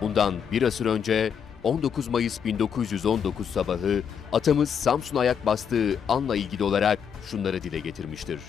Bundan bir asır önce 19 Mayıs 1919 sabahı atamız Samsun'a ayak bastığı anla ilgili olarak şunları dile getirmiştir.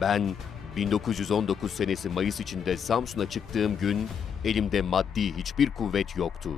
Ben 1919 senesi Mayıs içinde Samsun'a çıktığım gün elimde maddi hiçbir kuvvet yoktu.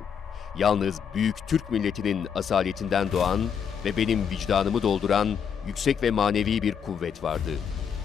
Yalnız büyük Türk milletinin asaletinden doğan ve benim vicdanımı dolduran yüksek ve manevi bir kuvvet vardı.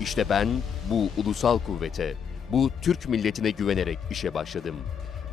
İşte ben bu ulusal kuvvete, bu Türk milletine güvenerek işe başladım.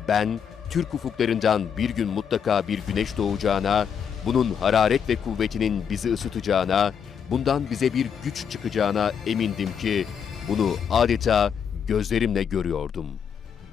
Ben Türk ufuklarından bir gün mutlaka bir güneş doğacağına, bunun hararet ve kuvvetinin bizi ısıtacağına, bundan bize bir güç çıkacağına emindim ki bunu adeta gözlerimle görüyordum.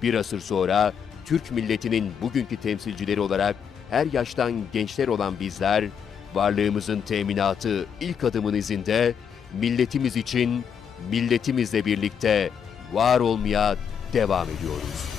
Bir asır sonra Türk milletinin bugünkü temsilcileri olarak her yaştan gençler olan bizler, varlığımızın teminatı ilk adımın izinde milletimiz için milletimizle birlikte var olmaya devam ediyoruz.